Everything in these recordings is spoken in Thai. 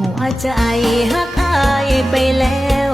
หัวใจหักอายไปแล้ว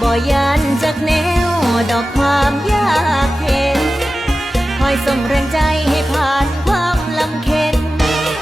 บ่ยันจากแนวดอกความยากเข็นคอยส่งแรงใจให้ผ่านความลำเค็น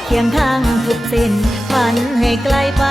เคียงทางทุกเส้นฝันให้ไกลไป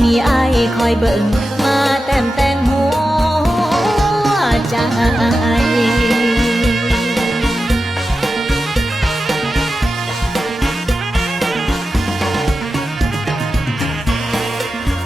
มีไอายคอยเบิ่งมาแต้มแต่งหัวใจ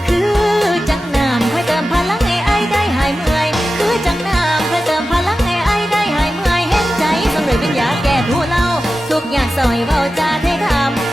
คือจังน้ำคอยเติมพลังให้ไอายได้หายเมื่อยคือจังน้ำคอยเติมพลังให้ไอายได้หายเมื่อยเห็นใจสำเร็จเป็นยาแก้ทุเลาทุกอ